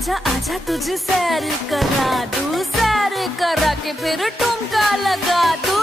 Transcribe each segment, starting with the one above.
आजा आजा तुझे सैर करा दू, सैर करा के फिर टुमका लगा दू।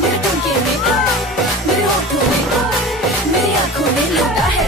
मेरे में मेरे होठों में मेरी आँखों में है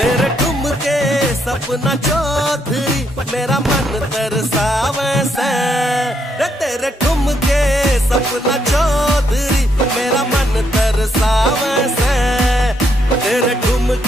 तेरे ठुमके सपना चौधरी, मेरा मन तरसा वैसे तेरे ठुमके सपना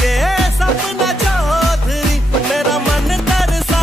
के सपना चौधरी मेरा मन तरसा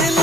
दिल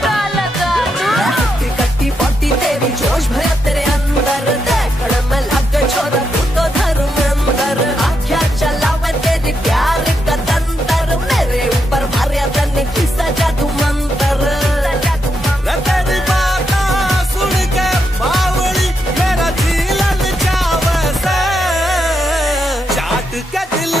I didn't know.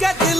Get. the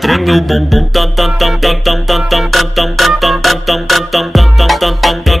Treme o bumbum tam tam tam tam tam tam tam tam tam tam tam tam tam tam tam tam